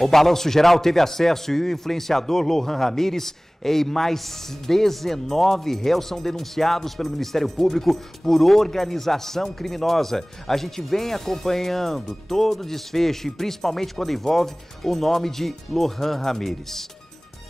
O Balanço Geral teve acesso e o influenciador Lohan Ramires e mais 19 réus são denunciados pelo Ministério Público por organização criminosa. A gente vem acompanhando todo o desfecho e principalmente quando envolve o nome de Lohan Ramires.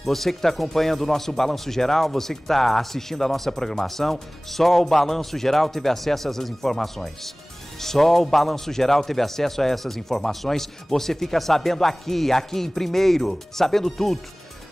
Você que está acompanhando o nosso Balanço Geral, você que está assistindo a nossa programação, só o Balanço Geral teve acesso a essas informações. Só o Balanço Geral teve acesso a essas informações. Você fica sabendo aqui, aqui em primeiro, sabendo tudo.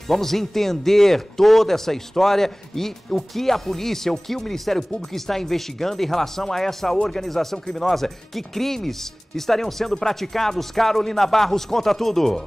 Vamos entender toda essa história e o que a polícia, o que o Ministério Público está investigando em relação a essa organização criminosa. Que crimes estariam sendo praticados? Carolina Barros conta tudo.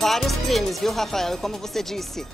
Vários crimes, viu, Rafael? E como você disse,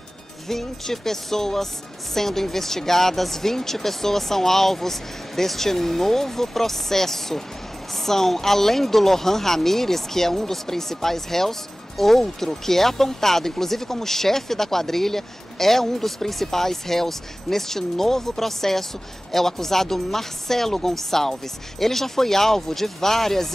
20 pessoas sendo investigadas, 20 pessoas são alvos deste novo processo. São, além do Lohan Ramírez, que é um dos principais réus, outro que é apontado, inclusive como chefe da quadrilha, é um dos principais réus neste novo processo, é o acusado Marcelo Gonçalves. Ele já foi alvo de várias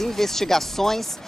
investigações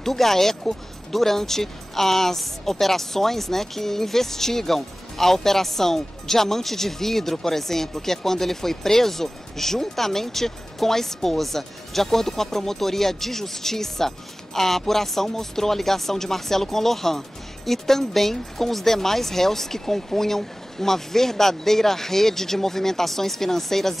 do GAECO durante as operações né, que investigam a operação Diamante de Vidro, por exemplo, que é quando ele foi preso juntamente com a esposa. De acordo com a Promotoria de Justiça, a apuração mostrou a ligação de Marcelo com Lohan e também com os demais réus que compunham uma verdadeira rede de movimentações financeiras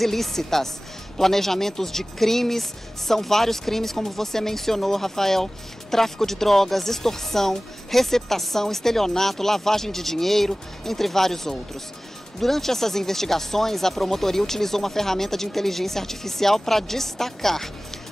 ilícitas planejamentos de crimes, são vários crimes, como você mencionou, Rafael: tráfico de drogas, extorsão, receptação, estelionato, lavagem de dinheiro, entre vários outros. Durante essas investigações, a promotoria utilizou uma ferramenta de inteligência artificial para destacar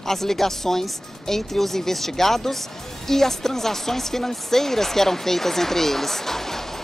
as ligações entre os investigados e as transações financeiras que eram feitas entre eles.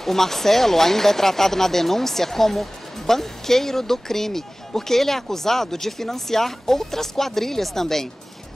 O Marcelo ainda é tratado na denúncia como banqueiro do crime, porque ele é acusado de financiar outras quadrilhas também.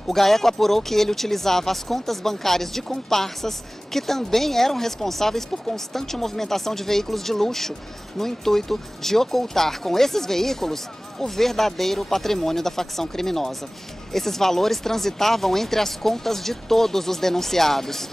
O GAECO apurou que ele utilizava as contas bancárias de comparsas, que também eram responsáveis por constante movimentação de veículos de luxo, no intuito de ocultar com esses veículos o verdadeiro patrimônio da facção criminosa. Esses valores transitavam entre as contas de todos os denunciados.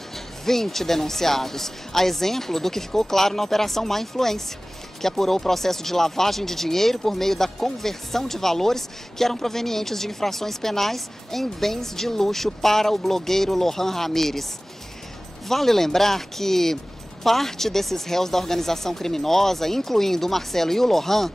20 denunciados, a exemplo do que ficou claro na Operação Má Influência que apurou o processo de lavagem de dinheiro por meio da conversão de valores que eram provenientes de infrações penais em bens de luxo para o blogueiro Lohan Ramírez. Vale lembrar que parte desses réus da organização criminosa, incluindo o Marcelo e o Lohan,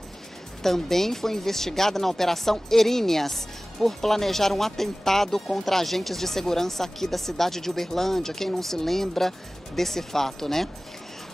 também foi investigada na Operação Eríneas por planejar um atentado contra agentes de segurança aqui da cidade de Uberlândia. Quem não se lembra desse fato, né?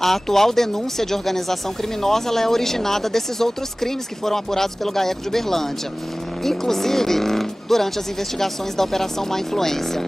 A atual denúncia de organização criminosa é originada desses outros crimes que foram apurados pelo GAECO de Uberlândia, inclusive durante as investigações da Operação Má Influência.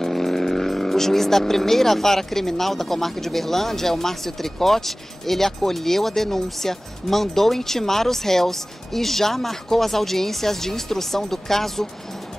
O juiz da primeira vara criminal da comarca de Uberlândia, é o Márcio Tricote, ele acolheu a denúncia, mandou intimar os réus e já marcou as audiências de instrução do caso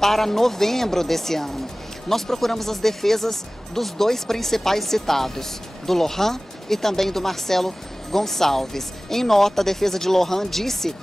para novembro desse ano. Nós procuramos as defesas dos dois principais citados, do Lohan e também do Marcelo Gonçalves. Em nota, a defesa de Lohan disse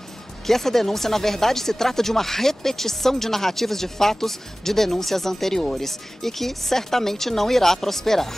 que essa denúncia, na verdade, se trata de uma repetição de narrativas de fatos de denúncias anteriores e que certamente não irá prosperar.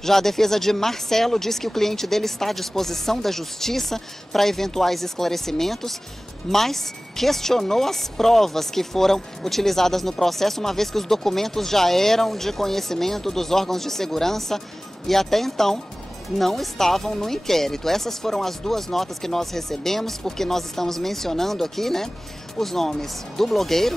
Já a defesa de Marcelo diz que o cliente dele está à disposição da justiça para eventuais esclarecimentos, mas questionou as provas que foram utilizadas no processo, uma vez que os documentos já eram de conhecimento dos órgãos de segurança. E até então não estavam no inquérito. Essas foram as duas notas que nós recebemos, porque nós estamos mencionando aqui, né, os nomes do blogueiro,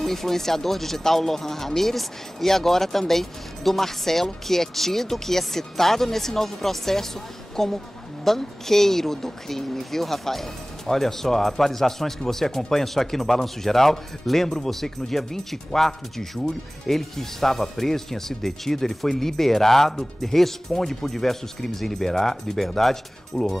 o influenciador digital Lohan Ramires, e agora também do Marcelo, que é tido, que é citado nesse novo processo como banqueiro do crime, viu, Rafael? Olha só, atualizações que você acompanha só aqui no Balanço Geral. Lembro você que no dia 24 de julho, ele que estava preso, tinha sido detido, ele foi liberado, responde por diversos crimes em liberdade, o Lohan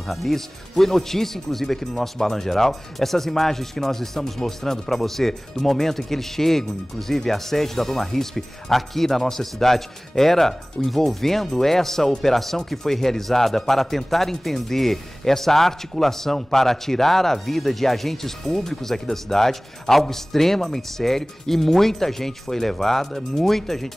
Ramires. Foi notícia, inclusive, aqui no nosso Balanço Geral. Essas imagens que nós estamos mostrando para você do momento em que eles chegam, inclusive a sede da Dona Rispe aqui na nossa cidade, era envolvendo essa operação que foi realizada para tentar entender essa articulação para tirar a vida de agentes públicos aqui da cidade, algo extremamente sério e muita gente foi levada, muita gente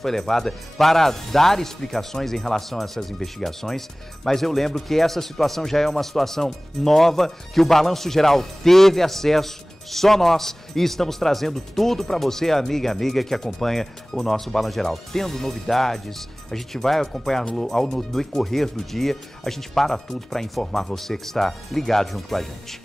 foi levada para dar explicações em relação a essas investigações, mas eu lembro que essa situação já é uma situação nova, que o Balanço Geral teve acesso só nós e estamos trazendo tudo para você, amiga amiga que acompanha o nosso Balanço Geral. Tendo novidades, a gente vai acompanhar no, ao, no decorrer do dia, a gente para tudo para informar você que está ligado junto com a gente.